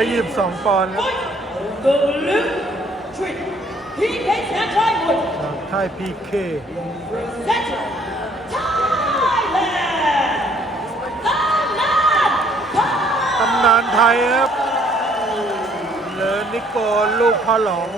122 ปอนด์ครับ The Loop แสนชัทาย PK Presenter ตำนานไทยครับ เลอนิโกลูกพ่อหลง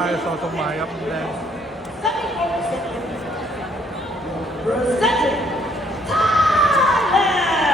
Hi, Sotto Maya. สอสมหมายครับมุมแดง Second representing Presenting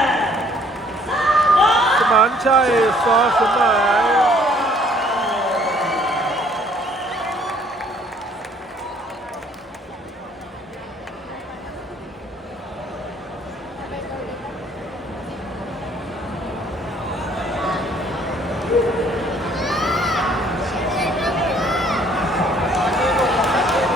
Thailand. สมานชัยสอสมหมาย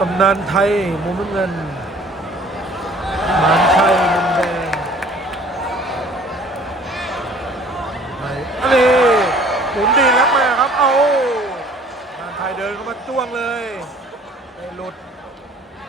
ตำนานไทยมุมน้ำเงินหมานชัยมุมแดงไทยอันนี้หมุนดีแล้วมาครับ เอาหมานไทยเดินเข้ามาจ้วงเลยเตะหลุด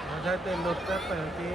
หมานชัยเตะหลุดแล้วแต่เมื่อกี้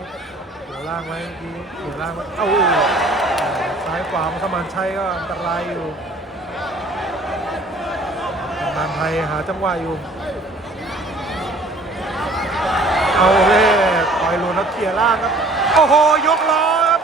หัวล่างไว้เมื่อกี้หัวล่างไว้เอาซ้ายขวาของสมานชัยก็อันตรายอยู่ตำนานไทยหาจังหวะอยู่ เอาเลยต่อยหลุดแล้วเคลียล่างครับ โอ้โห ยกล้อครับ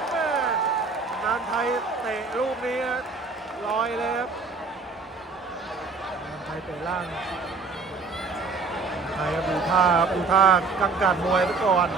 นานไทยเตะลูกนี้ลอยเลยครับนานไทยเตะล่างนานไทยครับดูท่าดูท่ากังการมวยไปก่อน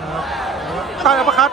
นะครับใต้อัปเปอร์คัต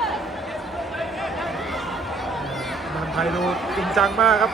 นานไทยดูจริงจังมากครับ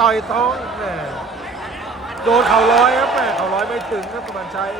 ต่อยท้องแม่โดนเข่าร้อยครับแม่เข่าร้อยไม่ถึงครับสุมันชัย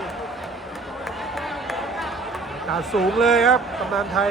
กาดสูงเลยครับตำนานไทย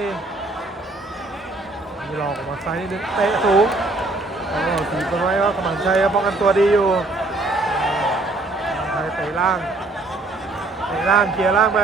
มีหลอกออกมาซ้ายนิดนึงเตะสูงเอาถีบกันไว้ว่าสมานชัยป้องกันตัวดีอยู่ตำนานไทยเตะล่างเตะล่างเคลียร์ล่างไป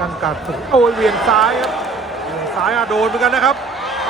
ตั้งกัดสูงโอ้ยเวียงซ้ายครับเวียงซ้ายอะโดนเหมือนกันนะครับ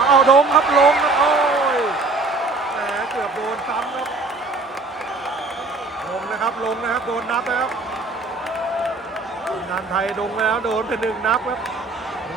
เอาโดมครับลงครับโอ้ยแหมเกือบโดนซ้ำครับ ลง นะครับลงนะครับโดนนับนะครับนานไทยลงแล้วโดนเป็นหนึ่งนับครับ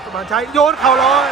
สมานชัยโยนเข่าลอย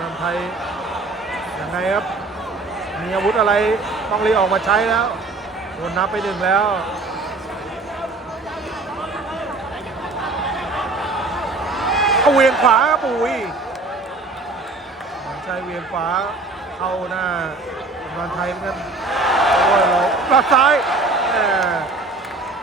นานไทยยังไงครับ มีอาวุธอะไรต้องรีบออกมาใช้แล้วโดนนับไปหนึ่งแล้วเอาเวียงขวาครับปุ๋ย ชัยเวียงขวาเข้าหน้าบอลไทยเหมือนกันโอ้ยเราปัดซ้าย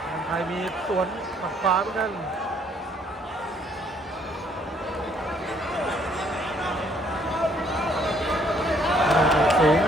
บอลไทยมีสวนหมัดขวาเหมือนกันสูง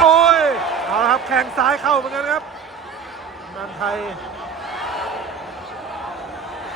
โอ้ยเอาละครับแข้งซ้ายเข้าเหมือนกันครับบอลไทย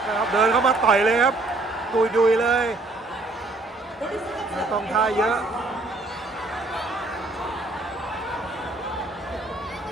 นะครับเดินเข้ามาต่อยเลยครับดุยดุยๆเลย ต้องท่าเยอะ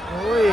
โอ้ย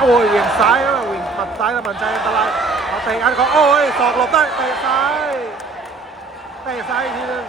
โอ้ยเหวี่ยงซ้ายแล้ววิ่งปัดซ้ายแล้วมันใจอันตรายเอาเตะอันเขาโอ้ยศอกหลบได้เตะซ้ายเตะซ้ายอีกทีนึง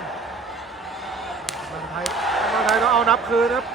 มันไทยมันไทยต้องเอานับคืนครับ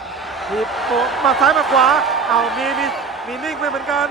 ทีบตัวมาซ้ายมาขวาเอามีมีมีนิ่งไปเหมือนกัน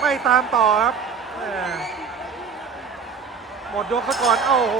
ไม่ตามต่อครับ หมดยกซะก่อนโอ้โห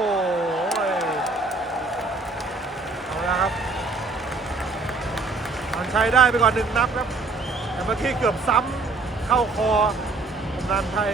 เอาละครับมันชัยได้ไปก่อนหนึ่งนับครับ แต่เมื่อกี้เกือบซ้ำเข้าคอกำนันไทย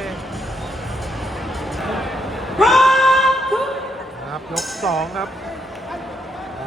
ครับยกสองครับ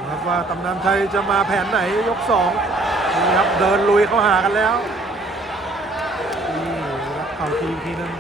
ครับว่าตำนานไทยจะมาแผนไหนยกสองนี่ครับเดินลุยเข้าหากันแล้วนี่รับเข่าทีอีกทีนึง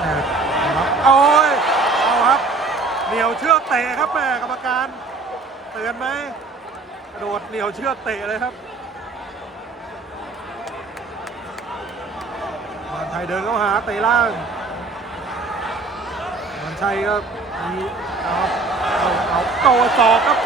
แอบนะ ครับโอ้ยเอาครับ เหนียวเชือกเตะครับแม่กรรมการเตือนไหมกระโดดเหนียวเชือกเตะเลยครับมันไทยเดินเข้าหาเตะล่างมันชัยก็มีเอาเอาเอาโตศอกครับ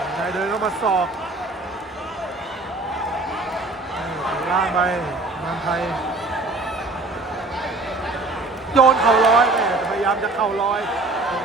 มันชัยเดินเข้ามาศอกเออล่างไปนานไทย โยนเข่าลอยแม่พยายามจะเข่าลอย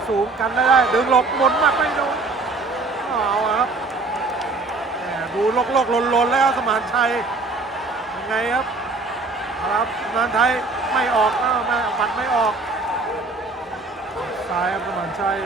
สูงกันได้ได้ ดึงหลบหมนมากไม่โดนเอาครับแม่ดูโลกโลกลนลนๆแล้วสมานชัยยังไงครับครับนานไทยไม่ออกอ้าวไม่ปัดไม่ออกซ้ายครับสมานชัย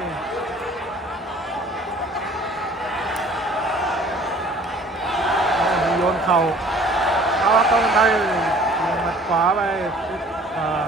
โยนเข่าเอาต้องไทยเอียงหมัดขวาไปอ่า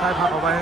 ใช่พักเอาไว้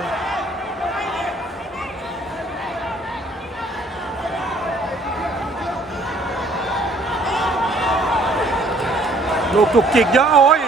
ลูกจุกจิกเยอะโอ้ย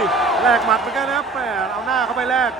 แลกหมัดเหมือนกันนะครับแหมเอาหน้าเข้าไปแลก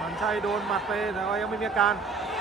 มันใช่โดนหมัดไปแต่ว่ายังไม่มีอาการ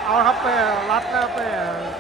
เอาครับไปรัดแล้วไป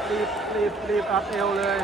รีบรีบรีบอัดเอวเลย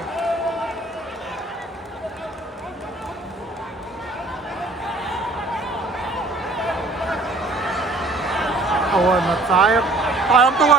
โอ้ยหมัดซ้ายครับต่อยลำตัว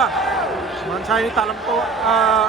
มันชัยนี่ตัดลำตัวเอ่อ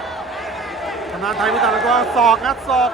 ธนาไทยนี่ตัดลำตัวศอกงัดศอก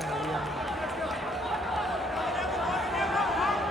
ม่เวียง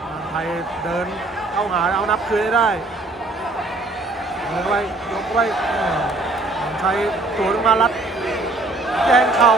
ธนาไทยเดินเข้าหาเอานับคืนให้ได้เดินไว้ยกไว้มันชัยตัวลงมารัดแย่งเข่า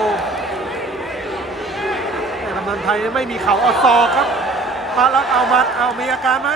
แต่กำนันไทยไม่มีเข่าเอาศอกครับมาแล้วเอามัดเอามีอาการไหม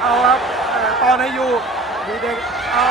เอาครับต่อตอนให้อยู่มีเด็กเอา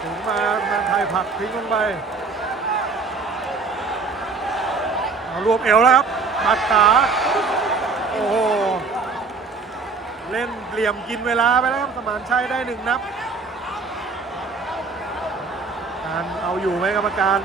ถึงมาแมนไทยผักทิ้งลงไปรวบเอวแล้วครับปัดขาโอ้โหเล่นเหลี่ยมกินเวลาไปแล้วครับสมานชัยได้หนึ่งนับ การเอาอยู่ไหมกรรมการ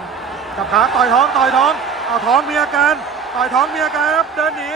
กับขาต่อยท้องต่อยท้อง เอาท้องมีอาการต่อยท้องมีอาการครับเดินหนี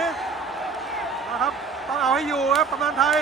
นะครับต้องเอาให้อยู่ครับกำนันไทย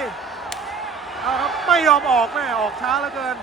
เอาครับไม่ยอมออกแม่ออกช้าเหลือเกิน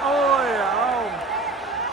โอ้ยเอา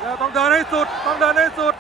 แล้วต้องเดินให้สุดต้องเดินให้สุด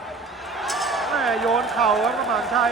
แม่โยนเข่าครับกำนันไทย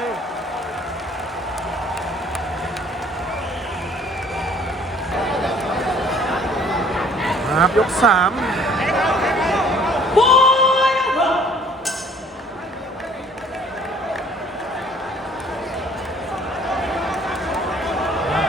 ครับยกสาม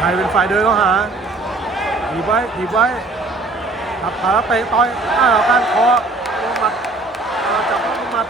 ไทยเป็นฝ่ายเดินเข้าหาถีบไว้ถีบไว้ขับขาเตะต่อยอ้าวก้านคอลงหมัดอ้าจับลงหมัด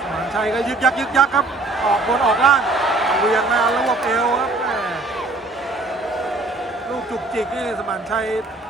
สมานชัยก็ยึกยักยึกยักครับ ออกบนออกล่างเวียงหน้ารวบเอวครับลูกจุกจิกนี่สมานชัย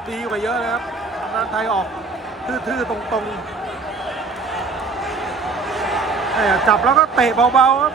ดีกว่าเยอะเลยครับอำนาจไทยออกทื่อๆตรงๆจับแล้วก็เตะเบาๆครับ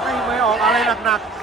ไม่ไม่ออกอะไรหนักๆ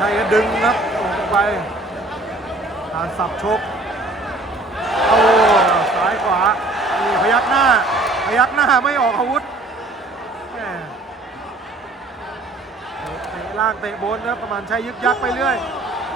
ชัยก็ดึงครับออ กไปการสับชกโอ้ซ้ายขวานี่พยักหน้า พยักหน้าไม่ออกอาวุธแม่เตะล่างเตะบนครับประมาณใชัยยึกยักไปเรื่อย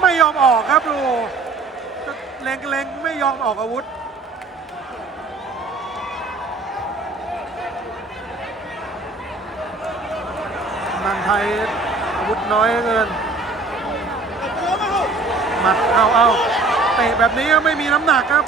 ไม่ยอมออกครับดูเล็งเล็งไม่ยอมออกอาวุธนันไทยอาวุธน้อยเกิน มัดเอาเอาเตะแบบนี้ไม่มีน้ำหนักครับ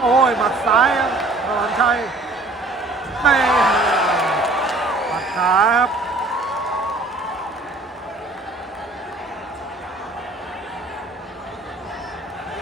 โอ้ยหมัดซ้ายครับพลันชัยแม่หมัดขาครับ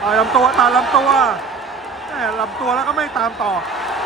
ต่อยลำตัวตามลำตัวแม่ลำตัวแล้วก็ไม่ตามต่อ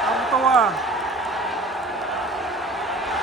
ลำตัว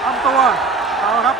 ลำตัวเอาครับ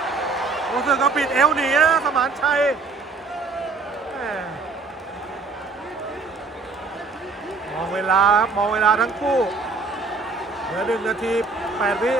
รู้สึกก็ปิดเอวหนีนะสมานชัยมองเวลาครับมองเวลาทั้งคู่ เหลือหนึ่งนาทีแปดวิ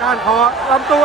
กานคอลำตัว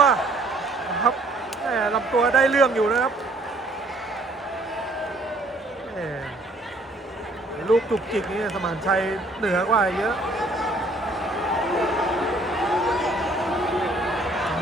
ครับแหมลำตัวได้เรื่องอยู่นะครับลูกจุกจิกนี่สมานชัยเหนือกว่าเยอะ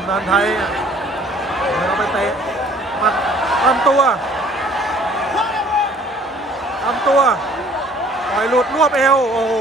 นานไทย เดี๋ยวไปเตะมัดลำตัวลำตัว ปล่อยหลุดรวบเอว โอ้โห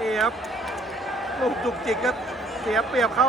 นี่ครับลูกจุกจิกก็เสียเปรียบเขา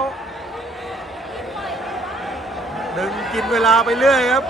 ดึงกินเวลาไปเรื่อยครับ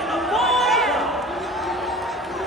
In the fourth round,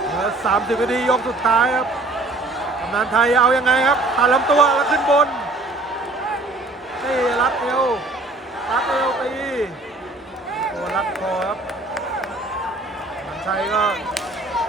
เหลือ30นาทียกสุดท้ายครับกำนันไทยเอายังไงครับตัดลำตัวแล้วขึ้นบนนี่รัดเอว รัดเอวตีโอ้รัดคอครับกำนันชัยก็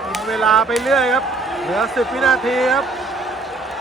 กินเวลาไปเรื่อยครับ เหลือ10วินาทีครับ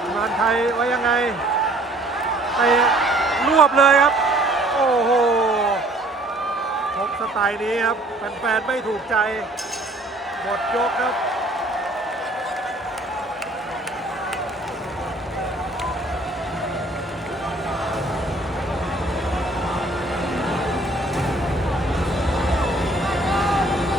กำนันไทยว่ายังไงเตะรวบเลยครับ โอ้โหชกสไตล์นี้ครับแฟนๆไม่ถูกใจหมดยกครับ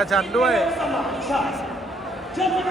calls his ไม่เอกฉันด้วย